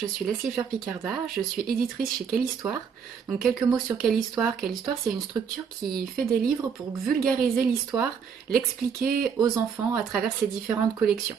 je suis Leslie Fleur Picarda, je suis éditrice chez Quelle Histoire. Donc quelques mots sur Quelle Histoire. Quelle Histoire, c'est une structure qui fait des livres pour vulgariser l'histoire, l'expliquer aux enfants à travers ses différentes collections.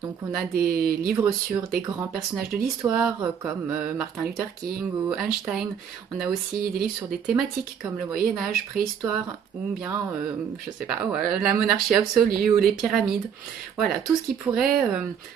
Donc on a des livres sur des grands personnages de l'histoire euh, comme euh, Martin Luther King ou Einstein. On a aussi des livres sur des thématiques comme le Moyen Âge, préhistoire ou bien, euh, je sais pas, la monarchie absolue ou les pyramides. Voilà, tout ce qui pourrait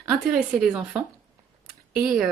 intéresser les enfants. Et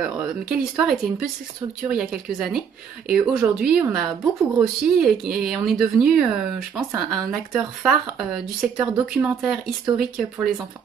quelle histoire était une petite structure il y a quelques années. Et aujourd'hui, on a beaucoup grossi et, on est devenu, je pense, un acteur phare du secteur documentaire historique pour les enfants.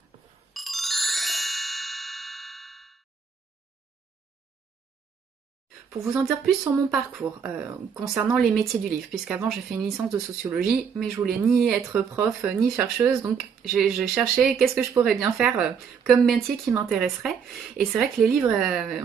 Pour vous en dire plus sur mon parcours euh, concernant les métiers du livre, puisqu'avant j'ai fait une licence de sociologie, mais je voulais ni être prof euh, ni chercheuse, donc j'ai cherché qu'est-ce que je pourrais bien faire euh, comme métier qui m'intéresserait. Et c'est vrai que les livres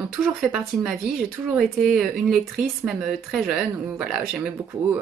ont toujours fait partie de ma vie. J'ai toujours été une lectrice, même très jeune, où voilà, j'aimais beaucoup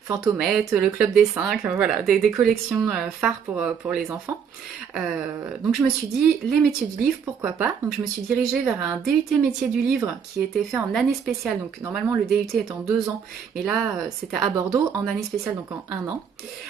Fantomette, le Club des Cinq, voilà, des, collections phares pour, pour les enfants. donc je me suis dit, les métiers du livre, pourquoi pas? Donc je me suis dirigée vers un DUT métier du livre qui était fait en année spéciale. Donc normalement le DUT est en deux ans, mais là euh, c'était à Bordeaux en année spéciale, donc en un an.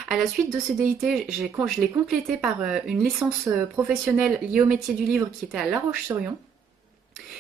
À la suite de ce DUT, je l'ai complété par euh, une licence euh, professionnelle liée au métier du livre qui était à La Roche-sur-Yon.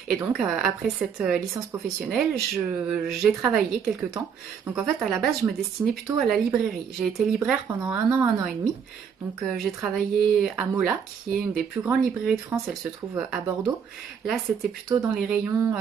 Et donc, euh, après cette euh, licence professionnelle, j'ai travaillé quelques temps. Donc, en fait, à la base, je me destinais plutôt à la librairie. J'ai été libraire pendant un an, un an et demi. Donc, euh, j'ai travaillé à Mola, qui est une des plus grandes librairies de France. Elle se trouve à Bordeaux. Là, c'était plutôt dans les rayons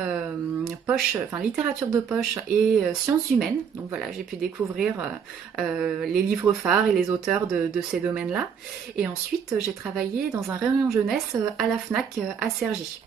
poche, enfin littérature de poche et sciences humaines. Donc voilà, j'ai pu découvrir les livres phares et les auteurs de, ces domaines-là. Et ensuite, j'ai travaillé dans un rayon jeunesse à la FNAC à Cergy.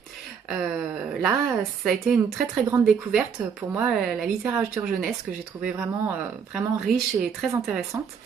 Là, ça a été une très très grande découverte pour moi, la littérature jeunesse que j'ai trouvée vraiment, euh, vraiment riche et très intéressante.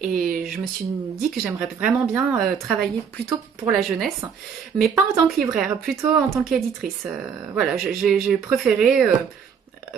Et je me suis dit que j'aimerais vraiment bien euh, travailler plutôt pour la jeunesse, mais pas en tant que libraire, plutôt en tant qu'éditrice. voilà, j'ai préféré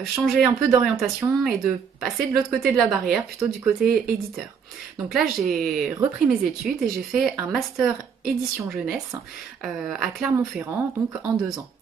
changer un peu d'orientation et de passer de l'autre côté de la barrière, plutôt du côté éditeur. Donc là, j'ai repris mes études et j'ai fait un master édition jeunesse à Clermont-Ferrand, donc en deux ans.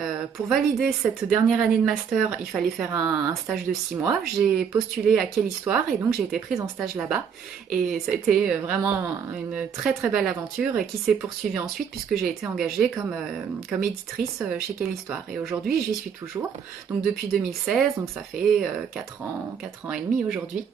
Euh, pour valider cette dernière année de master, il fallait faire un, stage de six mois. J'ai postulé à Quelle Histoire et donc j'ai été prise en stage là-bas. Et ça a été vraiment une très très belle aventure qui s'est poursuivie ensuite puisque j'ai été engagée comme, euh, comme éditrice euh, chez Quelle Histoire. Et aujourd'hui, j'y suis toujours. Donc depuis 2016, donc ça fait 4 ans, 4 ans et demi aujourd'hui.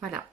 Voilà.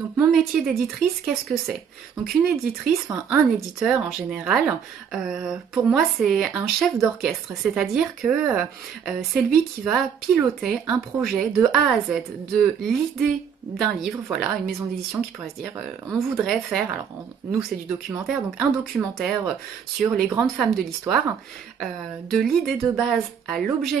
Donc mon métier d'éditrice, qu'est-ce que c'est? Donc une éditrice, enfin un éditeur en général, euh, pour moi c'est un chef d'orchestre, c'est-à-dire que euh, euh, c'est lui qui va piloter un projet de A à Z, de l'idée d'un livre, voilà, une maison d'édition qui pourrait se dire on voudrait faire, alors nous c'est du documentaire, donc un documentaire sur les grandes femmes de l'histoire, de l'idée de base à l'objet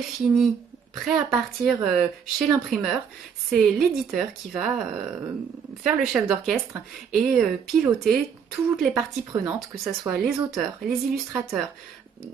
fini prêt à partir euh, chez l'imprimeur, c'est l'éditeur qui va euh, faire le chef d'orchestre et euh, piloter toutes les parties prenantes, que ce soit les auteurs, les illustrateurs,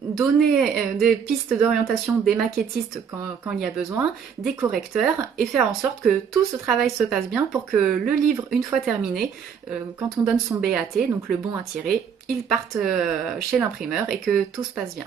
donner des pistes d'orientation des maquettistes quand, il y a besoin, des correcteurs, et faire en sorte que tout ce travail se passe bien pour que le livre, une fois terminé, quand on donne son BAT, donc le bon à tirer, il parte chez l'imprimeur et que tout se passe bien.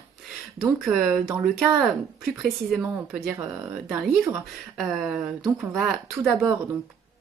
Donc, euh, dans le cas plus précisément, on peut dire euh, d'un livre, euh, donc on va tout d'abord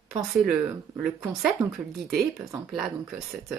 penser le, concept, donc l'idée, par exemple là, donc cette,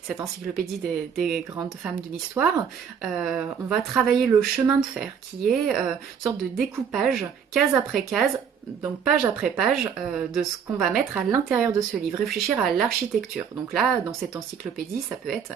cette encyclopédie des, grandes femmes de l'histoire, on va travailler le chemin de fer, qui est une sorte de découpage, case après case, donc page après page euh, de ce qu'on va mettre à l'intérieur de ce livre, réfléchir à l'architecture. Donc là, dans cette encyclopédie, ça peut être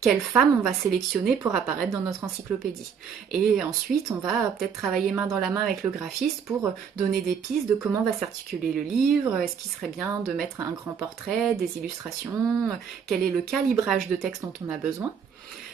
quelle femme on va sélectionner pour apparaître dans notre encyclopédie. Et ensuite, on va peut-être travailler main dans la main avec le graphiste pour donner des pistes de comment va s'articuler le livre, est-ce qu'il serait bien de mettre un grand portrait, des illustrations, quel est le calibrage de texte dont on a besoin.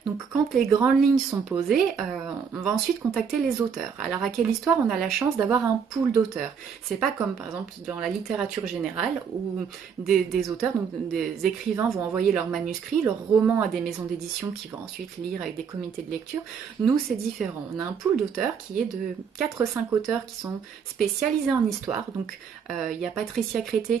Donc quand les grandes lignes sont posées, euh, on va ensuite contacter les auteurs. Alors à quelle histoire on a la chance d'avoir un pool d'auteurs? C'est pas comme par exemple dans la littérature générale où des, auteurs, donc des écrivains vont envoyer leurs manuscrits, leurs romans à des maisons d'édition qui vont ensuite lire avec des comités de lecture. Nous c'est différent. On a un pool d'auteurs qui est de 4-5 auteurs qui sont spécialisés en histoire. Donc euh, il y a Patricia Crété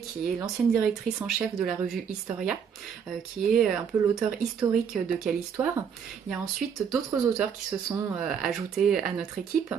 qui est l'ancienne directrice en chef de la revue Historia, euh, qui est un peu l'auteur historique de Quelle Histoire. Il y a ensuite d'autres auteurs qui se sont euh, ajoutés à notre équipe.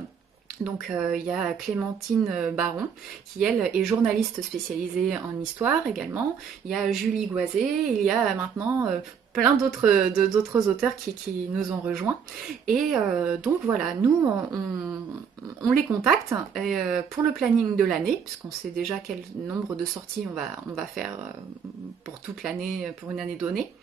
Donc il y a Clémentine Baron qui elle est journaliste spécialisée en histoire également. Il y a Julie Goisé, il y a maintenant plein d'autres auteurs qui, nous ont rejoints. Et euh, donc voilà, nous, on, les contacte euh, pour le planning de l'année, puisqu'on sait déjà quel nombre de sorties on va, faire euh, pour toute l'année, pour une année donnée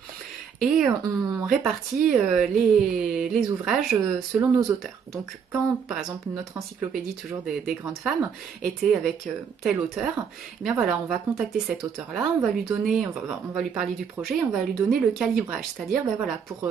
et on répartit euh, les, ouvrages euh, selon nos auteurs. Donc quand par exemple notre encyclopédie toujours des, grandes femmes était avec euh, tel auteur, eh bien voilà, on va contacter cet auteur-là, on va lui donner, on va, lui parler du projet, on va lui donner le calibrage, c'est-à-dire ben voilà, pour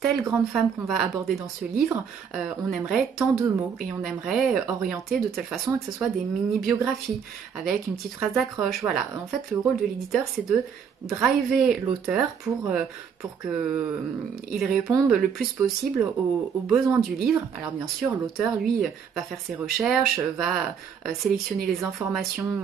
telle grande femme qu'on va aborder dans ce livre, on aimerait tant de mots et on aimerait orienter de telle façon que ce soit des mini-biographies avec une petite phrase d'accroche. Voilà, en fait le rôle de l'éditeur c'est de driver l'auteur pour, euh, pour qu'il euh, réponde le plus possible aux, besoins du livre. Alors bien sûr, l'auteur, lui, va faire ses recherches, va euh, sélectionner les informations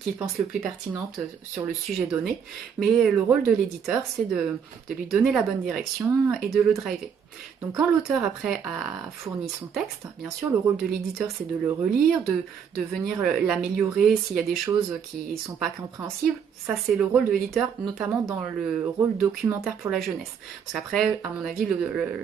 qu'il pense le plus pertinentes sur le sujet donné, mais le rôle de l'éditeur, c'est de, de lui donner la bonne direction et de le driver. Donc quand l'auteur après a fourni son texte, bien sûr le rôle de l'éditeur c'est de le relire, de, venir l'améliorer s'il y a des choses qui ne sont pas compréhensibles. Ça c'est le rôle de l'éditeur, notamment dans le rôle documentaire pour la jeunesse. Parce qu'après, à mon avis,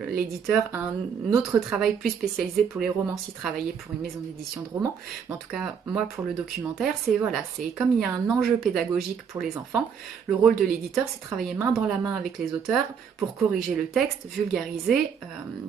l'éditeur a un autre travail plus spécialisé pour les romans s'il travaillait pour une maison d'édition de romans. Mais en tout cas, moi pour le documentaire, c'est voilà, c'est comme il y a un enjeu pédagogique pour les enfants, le rôle de l'éditeur c'est travailler main dans la main avec les auteurs pour corriger le texte, vulgariser euh,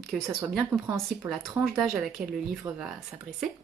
que ça soit bien compréhensible pour la tranche d'âge à laquelle le livre va s'adresser.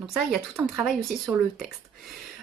Donc ça, il y a tout un travail aussi sur le texte.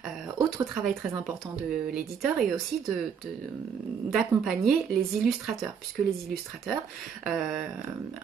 Euh, autre travail très important de l'éditeur est aussi d'accompagner de, les illustrateurs, puisque les illustrateurs, euh,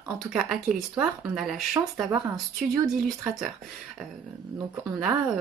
en tout cas à Quelle Histoire, on a la chance d'avoir un studio d'illustrateurs. Euh, donc on a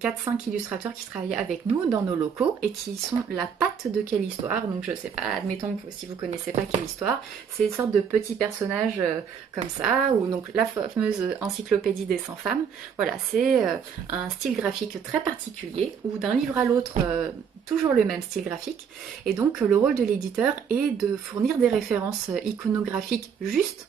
4-5 illustrateurs qui travaillent avec nous dans nos locaux et qui sont la patte de Quelle Histoire. Donc je sais pas, admettons que si vous connaissez pas Quelle Histoire, c'est une sorte de petits personnages comme ça, ou donc la fameuse encyclopédie des 100 femmes. Voilà, c'est un style graphique très particulier, ou d'un livre à l'autre, euh, toujours le même style graphique. Et donc le rôle de l'éditeur est de fournir des références iconographiques justes,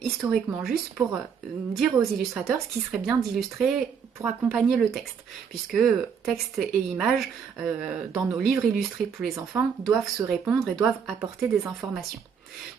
historiquement justes, pour euh, dire aux illustrateurs ce qui serait bien d'illustrer pour accompagner le texte, puisque texte et images euh, dans nos livres illustrés pour les enfants doivent se répondre et doivent apporter des informations.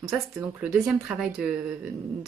Donc ça, c'était donc le deuxième travail de,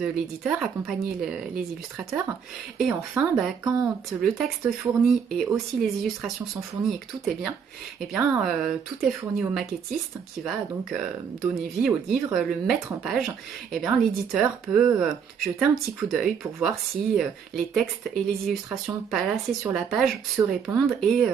l'éditeur, accompagner les illustrateurs. Et enfin, bah, quand le texte fourni et aussi les illustrations sont fournies et que tout est bien, eh bien, euh, tout est fourni au maquettiste qui va donc euh, donner vie au livre, le mettre en page. Eh bien, l'éditeur peut euh, jeter un petit coup d'œil pour voir si les textes et les illustrations placées sur la page se répondent et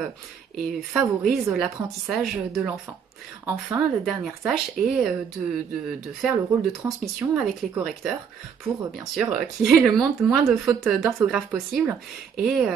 favorisent l'apprentissage de l'enfant. Enfin, la dernière tâche est euh, de, faire le rôle de transmission avec les correcteurs pour euh, bien sûr euh, qu'il y ait le moins de fautes d'orthographe possible et,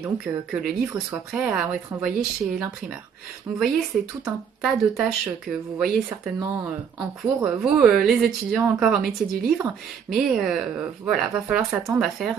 donc que le livre soit prêt à être envoyé chez l'imprimeur. Donc vous voyez, c'est tout un tas de tâches que vous voyez certainement en cours, vous les étudiants encore en métier du livre, mais voilà, va falloir s'attendre à faire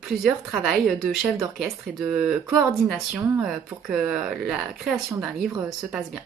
plusieurs travails de chef d'orchestre et de coordination pour que la création d'un livre passe bien.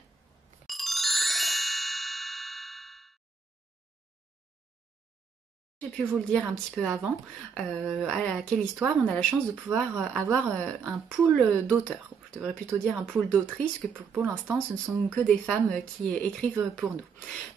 J'ai pu vous le dire un petit peu avant, euh, à quelle histoire on a la chance de pouvoir euh, avoir euh, un pool d'auteurs. Je devrais plutôt dire un pool d'autrices, que pour, pour l'instant ce ne sont que des femmes qui écrivent pour nous.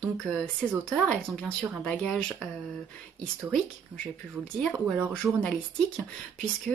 Donc ces auteurs, elles ont bien sûr un bagage historique, comme j'ai pu vous le dire, ou alors journalistique, puisque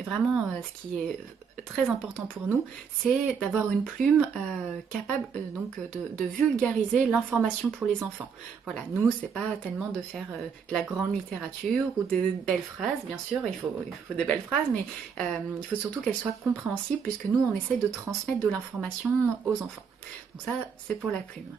vraiment ce qui est très important pour nous, c'est d'avoir une plume euh, capable euh, donc de, vulgariser l'information pour les enfants. Voilà, nous c'est pas tellement de faire euh, de la grande littérature ou des belles phrases, bien sûr, il faut, il faut des belles phrases, mais il faut surtout qu'elles soient compréhensibles puisque nous on essaie de transmettre de l'information aux enfants. Donc ça, c'est pour la plume.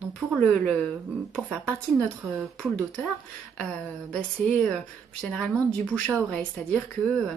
donc pour, le, pour faire partie de notre pool d'auteurs, bah, c'est généralement du bouche à oreille, c'est-à-dire que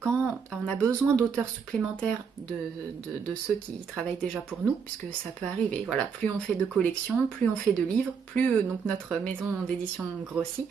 quand on a besoin d'auteurs supplémentaires de, ceux qui travaillent déjà pour nous, puisque ça peut arriver, voilà, plus on fait de collections, plus on fait de livres, plus notre maison d'édition grossit,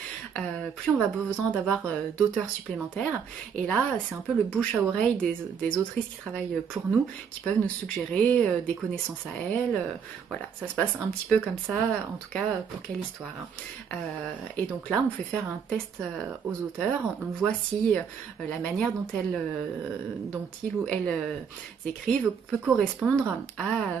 plus on va besoin d'avoir d'auteurs supplémentaires. Et là, c'est un peu le bouche à oreille des, autrices qui travaillent pour nous, qui peuvent nous suggérer euh, des connaissances à elles. Euh, voilà, ça se passe un petit peu comme ça, en tout cas pour quelle histoire. Hein. Euh, et donc là, on fait faire un test aux auteurs, on voit si la manière dont, elles, dont ils ou elles écrivent peut correspondre à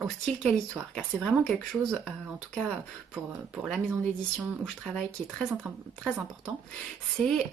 au style quelle histoire, car c'est vraiment quelque chose, en tout cas pour, pour la maison d'édition où je travaille, qui est très, très important, c'est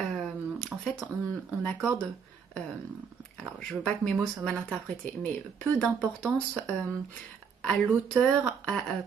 en fait on, accorde, alors je veux pas que mes mots soient mal interprétés, mais peu d'importance à l'auteur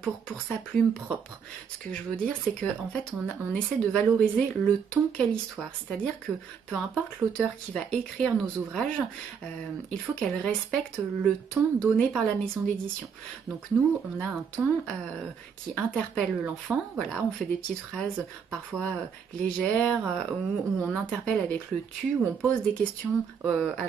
pour, pour sa plume propre. Ce que je veux dire, c'est qu'en en fait, on, essaie de valoriser le ton quelle histoire. C'est-à-dire que peu importe l'auteur qui va écrire nos ouvrages, euh, il faut qu'elle respecte le ton donné par la maison d'édition. Donc nous, on a un ton euh, qui interpelle l'enfant. Voilà, on fait des petites phrases parfois euh, légères, où, où, on interpelle avec le tu, où on pose des questions à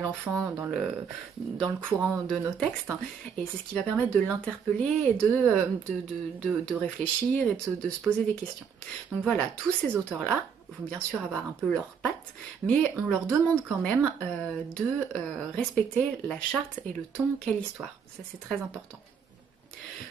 l'enfant dans le, dans le courant de nos textes. Et c'est ce qui va permettre de l'interpeller et euh, de, réfléchir et de, se poser des questions. Donc voilà, tous ces auteurs-là vont bien sûr avoir un peu leurs pattes, mais on leur demande quand même euh, de euh, respecter la charte et le ton quelle histoire. Ça c'est très important.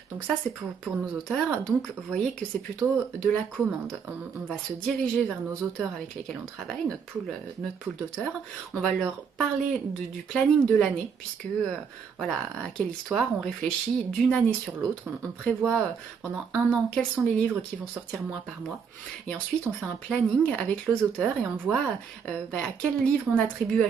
Donc ça c'est pour, nos auteurs, donc vous voyez que c'est plutôt de la commande. On, va se diriger vers nos auteurs avec lesquels on travaille, notre pool, euh, d'auteurs. On va leur parler du planning de l'année, puisque euh, voilà, à quelle histoire on réfléchit d'une année sur l'autre. On, prévoit euh, pendant un an quels sont les livres qui vont sortir mois par mois. Et ensuite on fait un planning avec nos auteurs et on voit bah, à quel livre on attribue à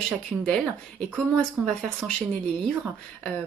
chacune d'elles et comment est-ce qu'on va faire s'enchaîner les livres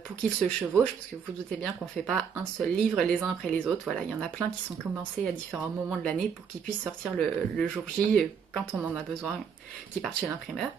pour qu'ils se chevauchent, parce que vous vous doutez bien qu'on ne fait pas un seul livre les uns après les autres. Voilà, il y en a plein qui sont commencés à différents moments de l'année pour qu'ils puissent sortir le, le jour J quand on en a besoin, qui partent chez l'imprimeur.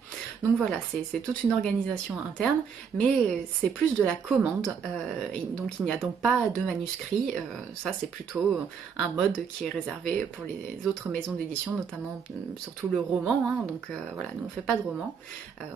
Donc voilà, c'est toute une organisation interne, mais c'est plus de la commande. Euh, donc il n'y a donc pas de manuscrit. Euh, ça, c'est plutôt un mode qui est réservé pour les autres maisons d'édition, notamment euh, surtout le roman. Hein. donc voilà, nous on fait pas de roman.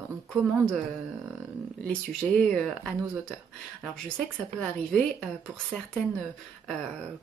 on commande les sujets à nos auteurs. Alors je sais que ça peut arriver pour certaines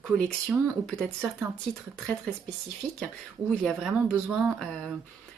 collections ou peut-être certains titres très très spécifiques où il y a vraiment besoin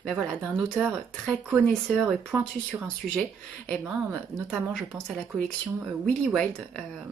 ben voilà, d'un auteur très connaisseur et pointu sur un sujet, et eh ben, notamment je pense à la collection euh, Willy Wild, euh,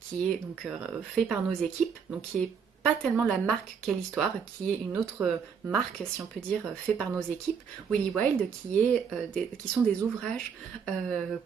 qui est donc fait par nos équipes, donc qui est pas tellement la marque Quelle Histoire, qui est une autre marque, si on peut dire, fait par nos équipes. Willy Wild, qui, est, qui sont des ouvrages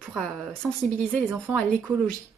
pour sensibiliser les enfants à l'écologie.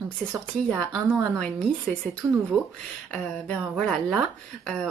Donc c'est sorti il y a un an, un an et demi, c'est tout nouveau. ben voilà, là,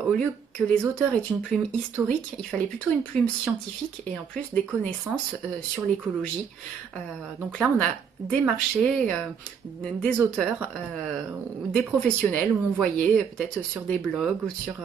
au lieu que les auteurs aient une plume historique, il fallait plutôt une plume scientifique et en plus des connaissances euh, sur l'écologie. Euh, donc là, on a démarché euh, des auteurs des professionnels où on voyait peut-être sur des blogs ou sur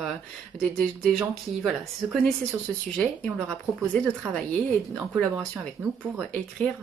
des, gens qui se connaissaient sur ce sujet et on leur a proposé de travailler en collaboration avec nous pour écrire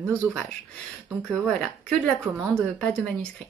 nos ouvrages. Donc voilà, que de la commande, pas de manuscrit.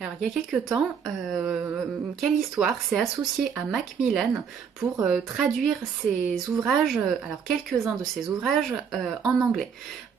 Alors il y a quelques temps, euh, Quelle Histoire s'est associé à Macmillan pour euh, traduire ses ouvrages, alors quelques-uns de ses ouvrages euh, en anglais?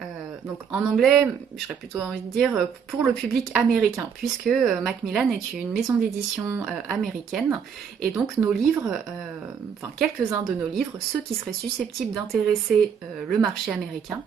Euh, donc en anglais, je serais plutôt envie de dire euh, pour le public américain, puisque euh, Macmillan est une maison d'édition américaine, et donc nos livres, enfin quelques-uns de nos livres, ceux qui seraient susceptibles d'intéresser le marché américain,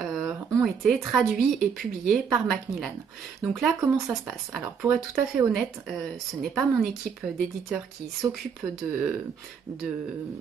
ont été traduits et publiés par Macmillan. Donc là, comment ça se passe? Alors pour être tout à fait honnête, ce n'est pas mon équipe d'éditeurs qui s'occupe de,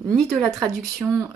ni de la traduction,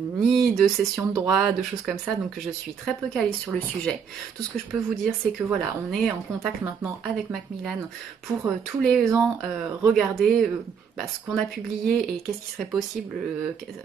ni de cession de droits, de choses comme ça, donc je suis très peu calée sur le sujet. Tout ce que je peux vous dire, c'est que voilà, on est en contact maintenant avec Macmillan pour euh, tous les ans euh, regarder. Euh, bah, ce qu'on a publié et qu'est-ce qui serait possible,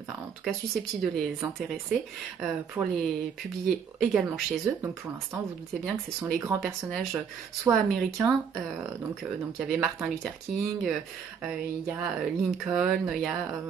en tout cas susceptible de les intéresser, pour les publier également chez eux. Donc pour l'instant, vous, doutez bien que ce sont les grands personnages, soit américains, donc, donc il y avait Martin Luther King, il y a Lincoln, il y a,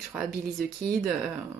je crois, Billy the Kid,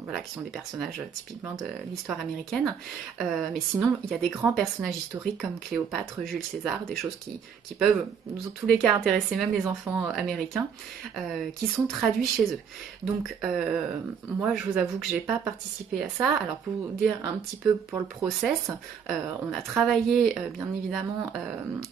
voilà, qui sont des personnages typiquement de l'histoire américaine. mais sinon, il y a des grands personnages historiques comme Cléopâtre, Jules César, des choses qui, peuvent, dans tous les cas, intéresser même les enfants américains, euh, qui sont traduits chez eux. Donc, euh, moi, je vous avoue que j'ai pas participé à ça. Alors, pour vous dire un petit peu pour le process, euh, on a travaillé, bien évidemment,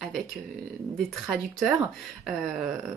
avec des traducteurs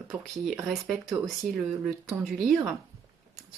pour qu'ils respectent aussi le ton du livre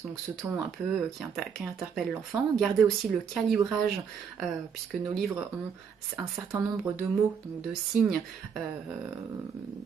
donc ce ton un peu euh, qui, interpelle l'enfant. Gardez aussi le calibrage, euh, puisque nos livres ont un certain nombre de mots, donc de signes euh,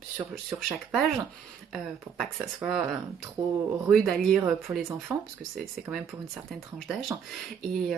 sur, chaque page, pour pas que ça soit trop rude à lire pour les enfants, parce que c'est quand même pour une certaine tranche d'âge. Et,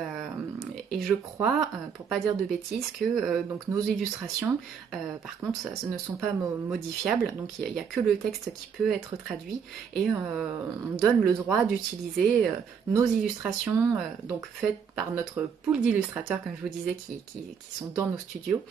je crois, pour pas dire de bêtises, que donc nos illustrations, par contre, ne sont pas modifiables, donc il n'y a, que le texte qui peut être traduit, et on donne le droit d'utiliser euh, nos illustrations, euh, donc faites par notre pool d'illustrateurs, comme je vous disais, qui, sont dans nos studios.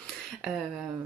Euh,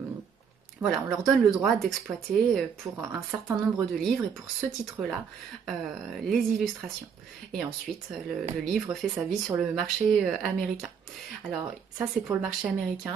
voilà, on leur donne le droit d'exploiter pour un certain nombre de livres et pour ce titre-là, les illustrations. Et ensuite, le, livre fait sa vie sur le marché américain. Alors ça, c'est pour le marché américain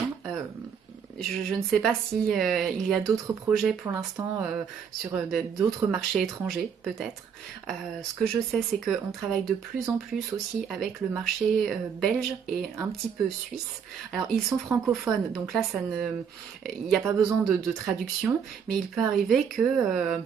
je, ne sais pas si euh, il y a d'autres projets pour l'instant euh, sur euh, d'autres marchés étrangers, peut-être. ce que je sais, c'est qu'on travaille de plus en plus aussi avec le marché belge et un petit peu suisse. Alors ils sont francophones, donc là, ça ne, il n'y a pas besoin de, traduction, mais il peut arriver que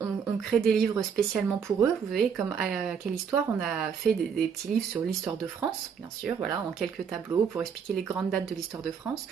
on, crée des livres spécialement pour eux. Vous voyez, comme à, quelle histoire, on a fait des, petits livres sur l'histoire de France, bien sûr, voilà, en quelques tableaux pour expliquer les grandes dates de l'histoire de France.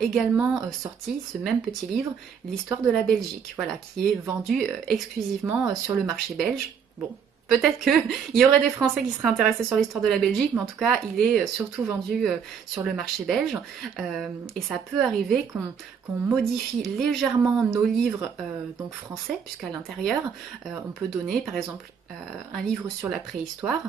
Également euh, sorti ce même petit livre, l'histoire de la Belgique, voilà, qui est vendu euh, exclusivement euh, sur le marché belge. Bon, Peut-être qu'il y aurait des Français qui seraient intéressés sur l'histoire de la Belgique, mais en tout cas, il est surtout vendu sur le marché belge. et ça peut arriver qu'on modifie légèrement nos livres donc français, puisqu'à l'intérieur, on peut donner, par exemple, euh, un livre sur la préhistoire,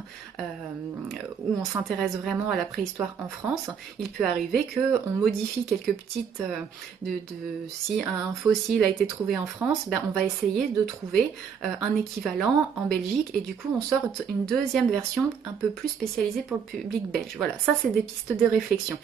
euh, où on s'intéresse vraiment à la préhistoire en France, il peut arriver qu'on modifie quelques petites... Euh, de, si un fossile a été trouvé en France, ben, on va essayer de trouver un équivalent en Belgique, et du coup on sort une deuxième version un peu plus spécialisée pour le public belge. Voilà, ça c'est des pistes de réflexion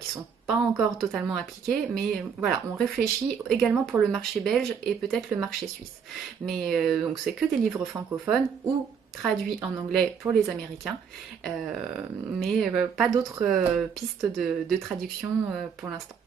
qui sont encore totalement appliqué, mais voilà, on réfléchit également pour le marché belge et peut-être le marché suisse. Mais euh, donc c'est que des livres francophones ou traduits en anglais pour les Américains, euh, mais euh, pas d'autres pistes de traduction pour l'instant.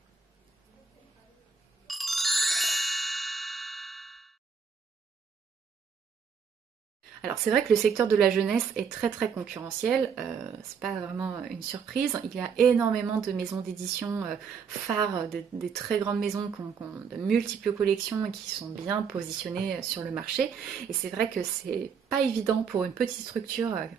Alors c'est vrai que le secteur de la jeunesse est très très concurrentiel, euh, c'est pas vraiment une surprise. Il y a énormément de maisons d'édition euh, phares, des très grandes maisons qui ont, de multiples collections et qui sont bien positionnées euh, sur le marché. Et c'est vrai que c'est pas évident pour une petite structure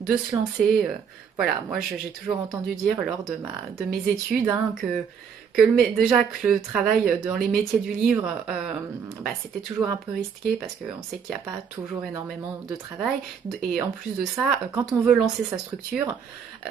de se lancer. voilà, moi j'ai toujours entendu dire lors de mes études hein, que que déjà que le travail dans les métiers du livre, euh, bah, c'était toujours un peu risqué parce qu'on sait qu'il n'y a pas toujours énormément de travail. Et en plus de ça, euh, quand on veut lancer sa structure, euh,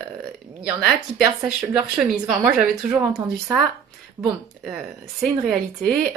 il y en a qui perdent leur chemise. Enfin, moi j'avais toujours entendu ça. Bon, c'est une réalité.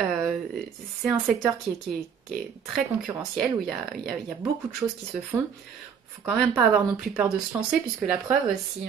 c'est un secteur qui est, très concurrentiel où il y a beaucoup de choses qui se font faut quand même pas avoir non plus peur de se lancer, puisque la preuve, si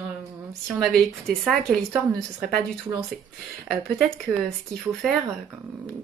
on, avait écouté ça, quelle histoire ne se serait pas du tout lancée. Euh, peut-être que ce qu'il faut faire, euh,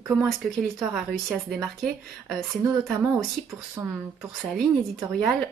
comment est-ce que quelle histoire a réussi à se démarquer, euh, c'est notamment aussi pour, son, pour sa ligne éditoriale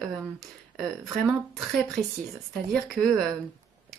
vraiment très précise. C'est-à-dire que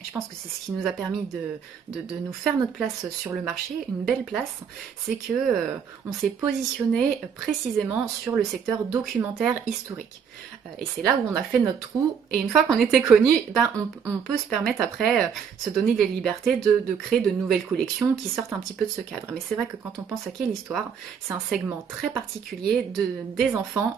je pense que c'est ce qui nous a permis de, de, nous faire notre place sur le marché, une belle place, c'est que euh, on s'est positionné précisément sur le secteur documentaire historique. Euh, et c'est là où on a fait notre trou. Et une fois qu'on était connu, ben on, peut se permettre après euh, se donner les libertés de, de, créer de nouvelles collections qui sortent un petit peu de ce cadre. Mais c'est vrai que quand on pense à quelle histoire, c'est un segment très particulier de, des enfants,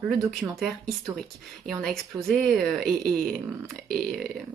le documentaire historique. Et on a explosé et, et, et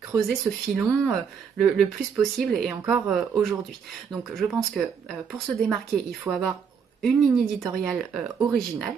creusé ce filon euh, le, plus possible et encore euh, aujourd'hui. Donc je pense que euh, pour se démarquer, il faut avoir une ligne éditoriale originale.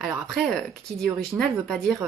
Alors après, qui dit original veut pas dire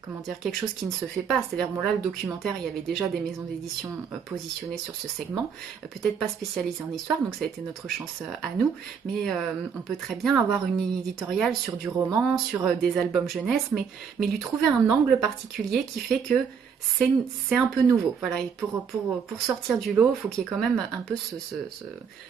comment dire quelque chose qui ne se fait pas. C'est-à-dire bon là le documentaire, il y avait déjà des maisons d'édition positionnées sur ce segment, peut-être pas spécialisées en histoire, donc ça a été notre chance à nous, mais on peut très bien avoir une ligne éditoriale sur du roman, sur des albums jeunesse, mais, mais lui trouver un angle particulier qui fait que c'est un peu nouveau. Voilà, et pour, pour, pour sortir du lot, il faut qu'il y ait quand même un peu ce,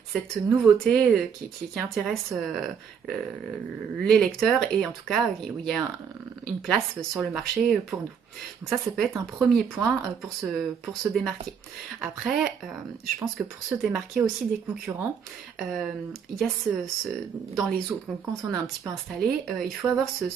cette nouveauté qui, qui, intéresse euh, les lecteurs et en tout cas où il y a une place sur le marché pour nous. Donc ça, ça peut être un premier point euh, pour se, pour se démarquer. Après, euh, je pense que pour se démarquer aussi des concurrents, euh, il y a ce, dans les autres, quand on est un petit peu installé, il faut avoir ce,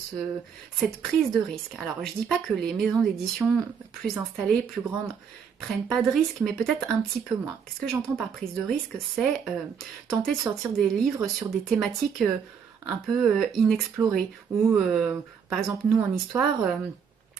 cette prise de risque. Alors, je dis pas que les maisons d'édition plus installées, plus grandes, prennent pas de risque, mais peut-être un petit peu moins. Qu'est-ce que j'entends par prise de risque? C'est tenter de sortir des livres sur des thématiques un peu inexplorées, ou par exemple nous en histoire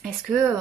est-ce que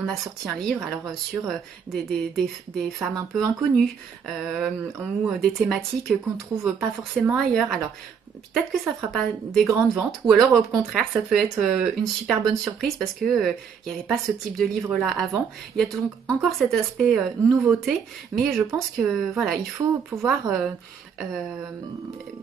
on, a sorti un livre alors euh, sur euh, des, femmes un peu inconnues euh, ou des thématiques qu'on trouve pas forcément ailleurs? Alors peut-être que ça fera pas des grandes ventes ou alors au contraire ça peut être une super bonne surprise parce que il n'y avait pas ce type de livre là avant. Il y a donc encore cet aspect nouveauté, mais je pense que voilà il faut pouvoir euh,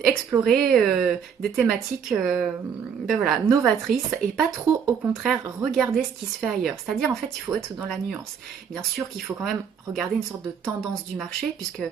explorer euh, des thématiques euh, ben novatrices et pas trop au contraire regarder ce qui se fait ailleurs. C'est-à-dire en fait il faut être dans la nuance. Bien sûr qu'il faut quand même regarder une sorte de tendance du marché puisque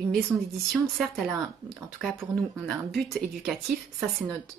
une maison d'édition, certes, elle a, en tout cas pour nous, on a un but éducatif. Ça c'est notre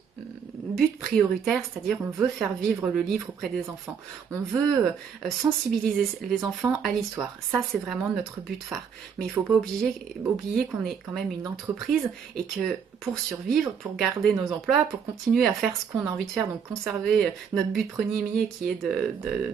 but prioritaire, c'est-à-dire on veut faire vivre le livre auprès des enfants. On veut euh, sensibiliser les enfants à l'histoire. Ça, c'est vraiment notre but phare. Mais il ne faut pas oublier, oublier qu'on est quand même une entreprise et que pour survivre, pour garder nos emplois, pour continuer à faire ce qu'on a envie de faire, donc conserver euh, notre but premier qui est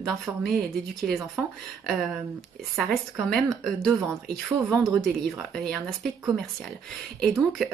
d'informer et d'éduquer les enfants, euh, ça reste quand même de vendre. Il faut vendre des livres. Il y a un aspect commercial. Et donc,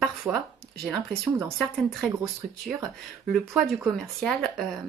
parfois, j'ai l'impression que dans certaines très grosses structures, le poids du commercial euh,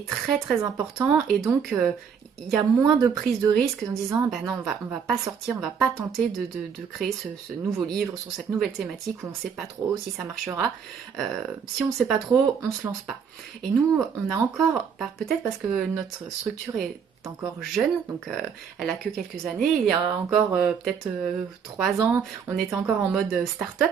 très très important. Et donc euh, il y a moins de prise de risque en disant bah non on va on va pas sortir on va pas tenter de, créer ce, nouveau livre sur cette nouvelle thématique où on sait pas trop si ça marchera. Euh, si on sait pas trop on se lance pas. Et nous on a encore peut-être parce que notre structure est encore jeune, donc euh, elle a que quelques années. Il y a encore euh, peut-être euh, trois ans, on était encore en mode start-up.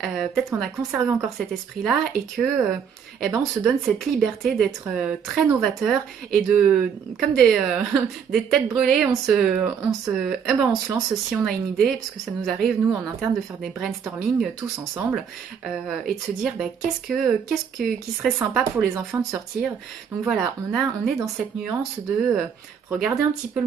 peut-être qu'on a conservé encore cet esprit-là et que, eh ben, on se donne cette liberté d'être très novateur et de, comme des, des têtes brûlées, on se, on se, eh ben, on se lance si on a une idée, parce que ça nous arrive nous en interne de faire des brainstorming tous ensemble et de se dire, ben, qu'est-ce que, qu'est-ce que, qui serait sympa pour les enfants de sortir. Donc voilà, on a, on est dans cette nuance de regarder un petit peu le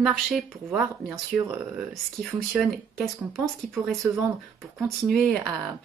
marché pour voir bien sûr euh, ce qui fonctionne qu'est-ce qu'on pense qui pourrait se vendre pour continuer à,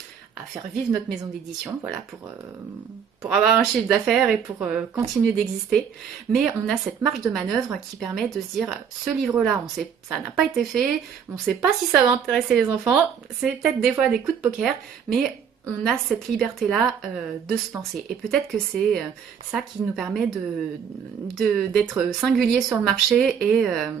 faire vivre notre maison d'édition, voilà, pour, euh, avoir un chiffre d'affaires et pour euh, continuer d'exister. Mais on a cette marge de manœuvre qui permet de se dire, ce livre-là, on sait, ça n'a pas été fait, on ne sait pas si ça va intéresser les enfants, c'est peut-être des fois des coups de poker, mais on a cette liberté-là euh, de se lancer. Et peut-être que c'est euh, ça qui nous permet d'être de, singulier sur le marché et euh,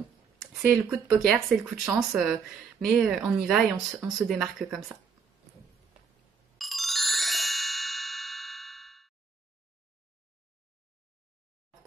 c'est le coup de poker, c'est le coup de chance, mais on y va et on se démarque comme ça.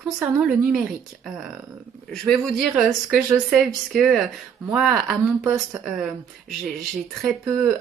Concernant le numérique, euh, je vais vous dire euh, ce que je sais puisque euh, moi, à mon poste, j'ai très peu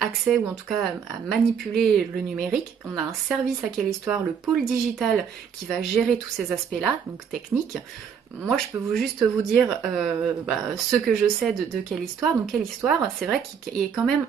accès ou en tout cas à manipuler le numérique. On a un service à quelle histoire, le pôle digital, qui va gérer tous ces aspects-là, donc techniques. Moi, je peux vous juste vous dire bah, ce que je sais de, de, quelle histoire. Donc, quelle histoire, c'est vrai qu'il est quand même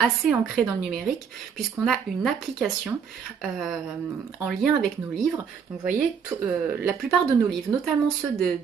assez ancré dans le numérique puisqu'on a une application euh, en lien avec nos livres. Donc vous voyez, euh, la plupart de nos livres, notamment ceux de,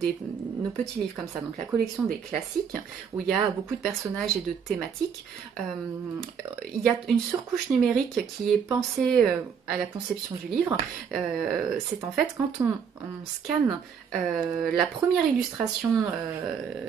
nos petits livres comme ça, donc la collection des classiques, où il y a beaucoup de personnages et de thématiques, euh, il y a une surcouche numérique qui est pensée à la conception du livre. C'est en fait quand on, on scanne la première illustration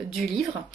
du livre,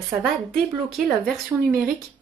ça va débloquer la version numérique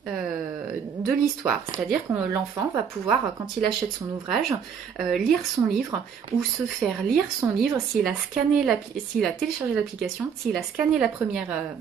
de l'histoire, c'est-à-dire que l'enfant va pouvoir, quand il achète son ouvrage, lire son livre ou se faire lire son livre s'il a scanné, s'il téléchargé l'application, s'il a scanné la première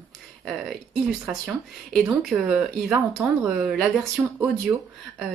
euh, illustration. Et donc, euh, il va entendre euh, la version audio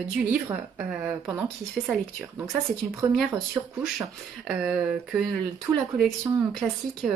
du livre pendant qu'il fait sa lecture. Donc ça, c'est une première surcouche que toute la collection classique,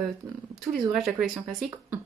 tous les ouvrages de la collection classique ont.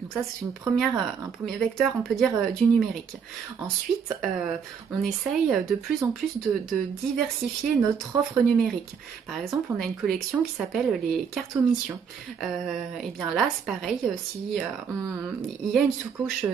Donc ça, c'est euh, un premier vecteur, on peut dire, euh, du numérique. Ensuite, euh, on essaye de plus en plus de, diversifier notre offre numérique. Par exemple, on a une collection qui s'appelle les cartes omissions. et eh bien là, c'est pareil, si il y a une sous-couche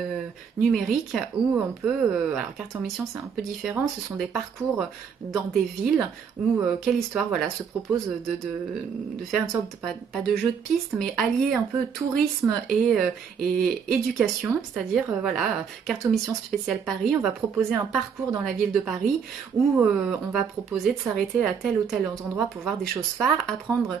numérique où on peut... alors, carte omission, c'est un peu différent. Ce sont des parcours dans des villes où quelle histoire voilà, se propose de, faire une sorte, de, pas, de jeu de piste, mais allier un peu tourisme et et éducation, c'est-à-dire euh, voilà, carte aux missions spéciale Paris, on va proposer un parcours dans la ville de Paris où euh, on va proposer de s'arrêter à tel ou tel endroit pour voir des choses phares, apprendre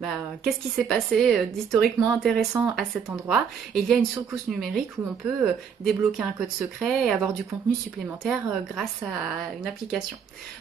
bah, qu'est-ce qui s'est passé euh, d'historiquement intéressant à cet endroit. Et il y a une surcouche numérique où on peut débloquer un code secret et avoir du contenu supplémentaire grâce à une application.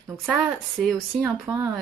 Donc ça, c'est aussi un point,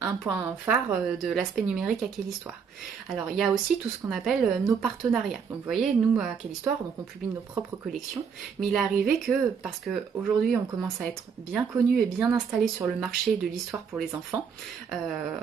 un point phare de l'aspect numérique à quelle histoire. Alors il y a aussi tout ce qu'on appelle nos partenariats. Donc vous voyez, nous à Quelle Histoire, donc on publie nos propres collections, mais il est arrivé que, parce qu'aujourd'hui on commence à être bien connu et bien installé sur le marché de l'histoire pour les enfants, euh,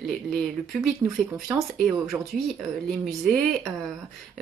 le public nous fait confiance et aujourd'hui euh, les musées, euh,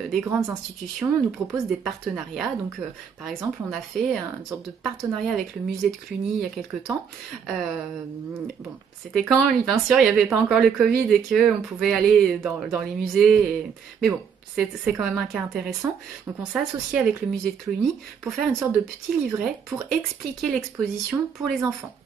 des grandes institutions nous proposent des partenariats. Donc par exemple, on a fait une sorte de partenariat avec le musée de Cluny il y a quelques temps. bon, c'était quand, bien sûr, il n'y avait pas encore le Covid et qu'on pouvait aller dans, les musées. Mais bon, c'est quand même un cas intéressant. Donc on s'est associé avec le musée de Cluny pour faire une sorte de petit livret pour expliquer l'exposition pour les enfants.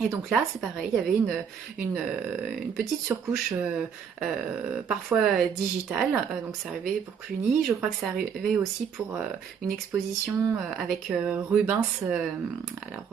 Et donc là, c'est pareil, il y avait une, une, petite surcouche euh, euh, parfois digitale. Euh, donc c'est arrivé pour Cluny. Je crois que c'est arrivé aussi pour une exposition avec Rubens. alors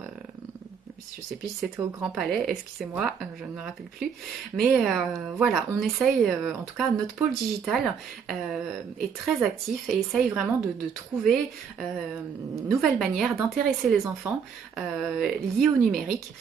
je sais plus si c'était au Grand Palais, excusez-moi, euh, je ne me rappelle plus. Mais euh, voilà, on essaye, euh, en tout cas notre pôle digital est très actif et essaye vraiment de, trouver une nouvelle manière d'intéresser les enfants liés au numérique.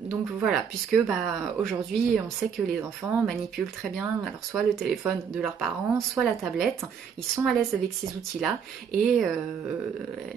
Donc voilà, puisque bah, aujourd'hui on sait que les enfants manipulent très bien alors soit le téléphone de leurs parents, soit la tablette, ils sont à l'aise avec ces outils-là et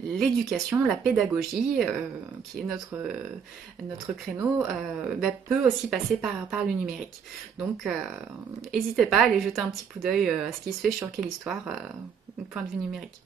l'éducation, la pédagogie, qui est notre, créneau euh, bah, peut aussi passer par, par le numérique. Donc euh, n'hésitez pas à aller jeter un petit coup d'œil euh, à ce qui se fait sur quelle histoire, du point de vue numérique.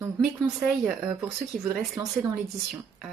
Donc mes conseils euh, pour ceux qui voudraient se lancer dans l'édition. Euh,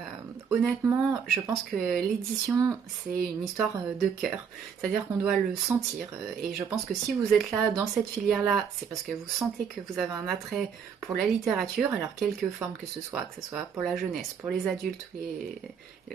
honnêtement, je pense que l'édition, c'est une histoire euh, de cœur. C'est-à-dire qu'on doit le sentir. Et je pense que si vous êtes là, dans cette filière-là, c'est parce que vous sentez que vous avez un attrait pour la littérature, alors quelque forme que ce soit, que ce soit pour la jeunesse, pour les adultes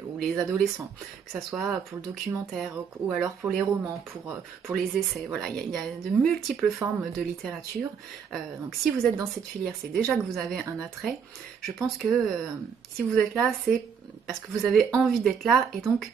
ou les adolescents, que ce soit pour le documentaire ou alors pour les romans, pour, pour les essais. Voilà, il y, a, de multiples formes de littérature. donc si vous êtes dans cette filière, c'est déjà que vous avez attrait. Je pense que euh, si vous êtes là, c'est parce que vous avez envie d'être là et donc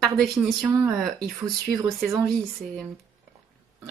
par définition, euh, il faut suivre ses envies. C'est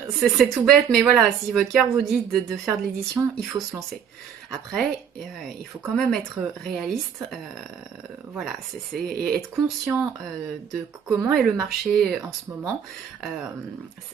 c'est tout bête, mais voilà, si votre cœur vous dit de, faire de l'édition, il faut se lancer. Après, euh, il faut quand même être réaliste, euh, voilà, et être conscient euh, de comment est le marché en ce moment.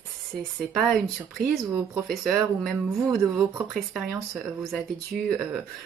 c'est pas une surprise, vos professeurs ou même vous, de vos propres expériences, vous avez dû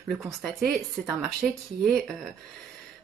le constater. C'est un marché qui est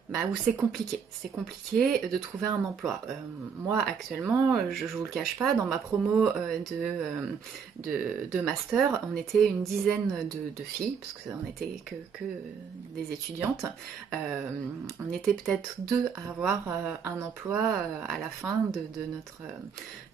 bah, où c'est compliqué. C'est compliqué de trouver un emploi. Euh, moi, actuellement, je, vous le cache pas, dans ma promo euh, euh, de, master, on était une dizaine de, filles, parce qu'on n'était que, que, des étudiantes. on était peut-être deux à avoir un emploi à la fin de, notre,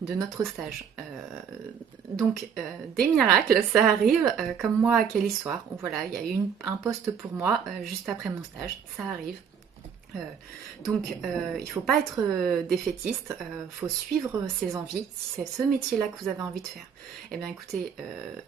de notre stage. donc, des miracles, ça arrive, comme moi, à quelle histoire. Voilà, il y a eu un poste pour moi juste après mon stage, ça arrive. Euh, donc euh, il ne faut pas être euh, défaitiste, il faut suivre ses envies. Si c'est ce métier-là que vous avez envie de faire, eh bien écoutez,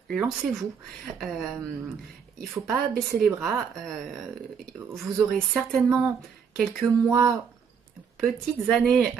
lancez-vous. il ne faut pas baisser les bras. vous aurez certainement quelques mois petites années,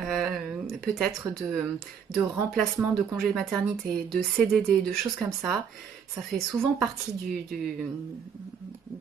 peut-être de, remplacement de congé de maternité, de CDD, de choses comme ça, ça fait souvent partie du,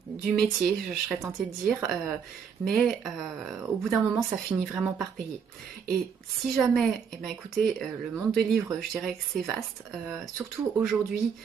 métier, je, serais tentée de dire, euh, mais euh, au bout d'un moment, ça finit vraiment par payer. Et si jamais, eh bien, écoutez, euh, le monde des livres, je dirais que c'est vaste, surtout aujourd'hui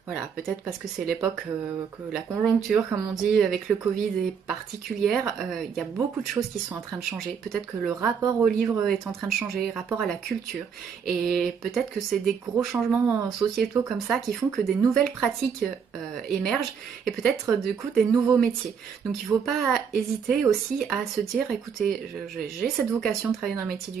voilà, peut-être parce que c'est l'époque euh, que la conjoncture, comme on dit, avec le Covid est particulière. Euh, il y a beaucoup de choses qui sont en train de changer. Peut-être que le rapport au livre est en train de changer, rapport à la culture. Et peut-être que c'est des gros changements sociétaux comme ça qui font que des nouvelles pratiques euh, émergent et peut-être du coup des nouveaux métiers. Donc il ne faut pas hésiter aussi à se dire, écoutez, j'ai cette vocation de travailler dans le métier du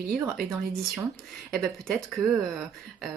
livre et dans l'édition. Eh ben peut-être que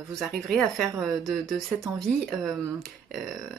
vous arriverez à faire de cette envie euh,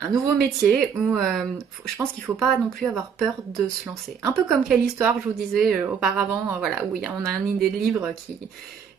un nouveau métier où euh, je pense qu'il ne faut pas non plus avoir peur de se lancer. Un peu comme quelle histoire je vous disais euh, auparavant, voilà, où on a une idée de livre qui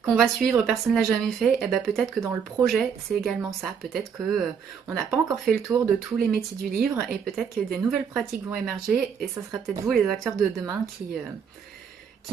qu'on va suivre, personne ne l'a jamais fait, et eh ben peut-être que dans le projet, c'est également ça. Peut-être que on n'a pas encore fait le tour de tous les métiers du livre, et peut-être que des nouvelles pratiques vont émerger, et ça sera peut-être vous, les acteurs de demain, qui,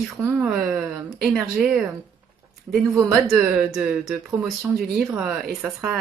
feront émerger des nouveaux modes de, de, promotion du livre, et ça sera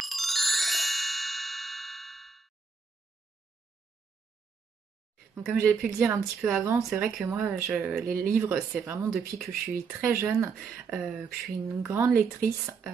comme j'ai pu le dire un petit peu avant, c'est vrai que moi, les livres, c'est vraiment depuis que je suis très jeune, euh, que je suis une grande lectrice. Euh,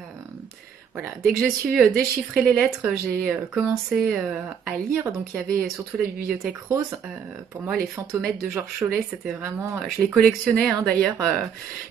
voilà, dès que j'ai su euh, déchiffrer les lettres, j'ai euh, commencé euh, à lire. Donc il y avait surtout la bibliothèque rose. pour moi, les fantomètres de Georges Chollet, c'était vraiment, je les collectionnais hein, d'ailleurs.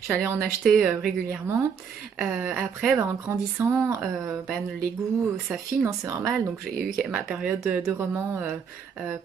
J'allais en acheter régulièrement. après, ben, en grandissant, ben, les goûts s'affinent, hein, c'est normal. Donc j'ai eu ma période de, romans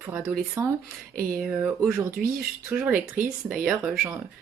pour adolescents. Et aujourd'hui, je suis toujours lectrice. D'ailleurs,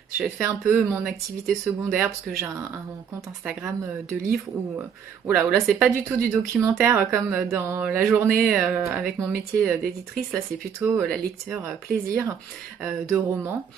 j'ai fait un peu mon activité secondaire parce que j'ai un, un, compte Instagram de livres où Oula, là c'est pas du tout du documentaire comme dans la journée euh, avec mon métier d'éditrice, là c'est plutôt la lecture euh, plaisir euh, de romans.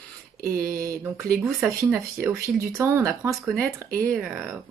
Et donc les goûts s'affinent au fil du temps, on apprend à se connaître et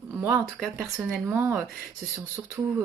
moi en tout cas personnellement ce sont surtout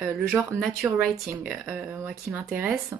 le genre nature writing qui m'intéresse.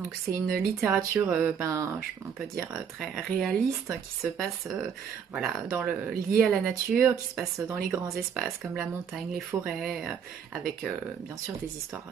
Donc c'est une littérature, euh, ben, on peut dire euh, très réaliste, qui se passe, euh, voilà, dans le lié à la nature, qui se passe dans les grands espaces comme la montagne, les forêts, avec bien sûr des histoires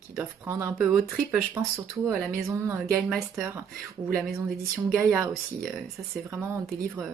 qui doivent prendre un peu au trip. Je pense surtout à la maison Gailmeister ou la maison d'édition Gaïa aussi. Ça c'est vraiment des livres,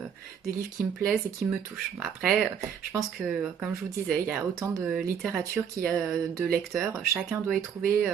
des livres qui me plaisent et qui me touchent. Après, je pense que, comme je vous disais, il y a autant de littérature qu'il y a de lecteurs. Chacun doit y trouver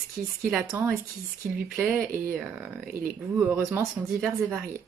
ce qu'il ce qui attend et ce qui, ce qui lui plaît. Et, euh, et les goûts, heureusement, sont divers et variés.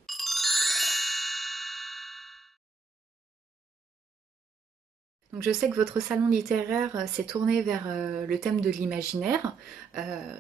Donc je sais que votre salon littéraire euh, s'est tourné vers euh, le thème de l'imaginaire.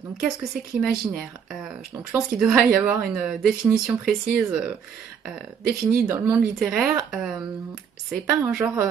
donc qu'est-ce que c'est que l'imaginaire? Donc je pense qu'il doit y avoir une définition précise définie dans le monde littéraire. c'est pas un genre,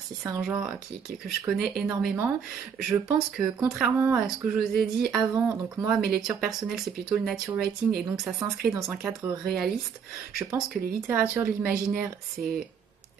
si c'est un genre que je connais énormément, je pense que contrairement à ce que je vous ai dit avant, donc moi mes lectures personnelles c'est plutôt le nature writing et donc ça s'inscrit dans un cadre réaliste. Je pense que les littératures de l'imaginaire c'est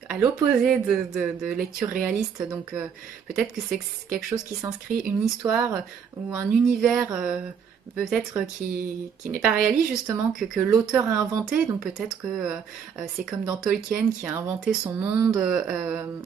à l'opposé de, lecture réaliste. Donc euh, peut-être que c'est quelque chose qui s'inscrit, une histoire ou un univers euh, peut-être qui, n'est pas réaliste justement, que, l'auteur a inventé. Donc peut-être que euh, c'est comme dans Tolkien qui a inventé son monde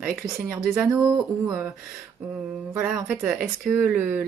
avec le Seigneur des Anneaux ou, voilà, en fait, est-ce que le,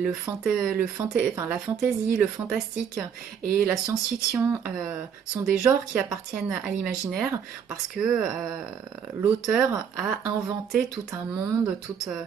la fantaisie, le fantastique et la science-fiction euh, sont des genres qui appartiennent à l'imaginaire parce que euh, l'auteur a inventé tout un monde, tout, euh,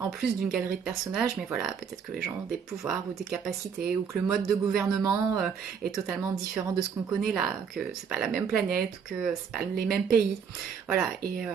en plus d'une galerie de personnages, mais voilà, peut-être que les gens ont des pouvoirs ou des capacités, ou que le mode de gouvernement est totalement différent de ce qu'on connaît là, que c'est pas la même planète, que c'est pas les mêmes pays. Voilà, et,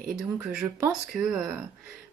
et donc je pense que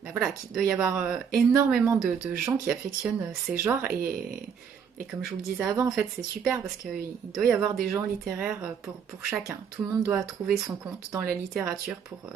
ben voilà, qu'il doit y avoir euh, énormément de, gens qui affectionnent euh, ces genres et, comme je vous le disais avant, en fait, c'est super parce qu'il doit y avoir des gens littéraires euh, pour, pour, chacun. Tout le monde doit trouver son compte dans la littérature pour,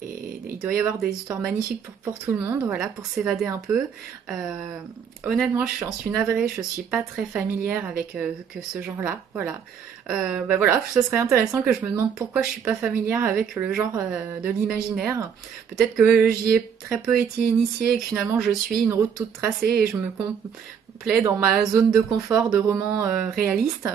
il doit y avoir des histoires magnifiques pour, tout le monde, voilà, pour s'évader un peu. Euh, honnêtement, je suis, navrée, je suis pas très familière avec euh, ce genre-là, voilà. Euh, bah voilà, ce serait intéressant que je me demande pourquoi je suis pas familière avec le genre de l'imaginaire. Peut-être que j'y ai très peu été initiée et que finalement je suis une route toute tracée et je me complais dans ma zone de confort de roman réaliste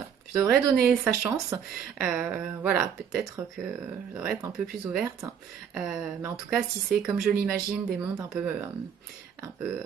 je devrais donner sa chance. voilà, peut-être que je devrais être un peu plus ouverte. mais en tout cas, si c'est comme je l'imagine, des mondes un peu peu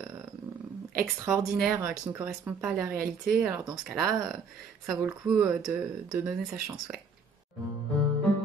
extraordinaires qui ne correspondent pas à la réalité, alors dans ce cas-là, ça vaut le coup de, donner sa chance, ouais.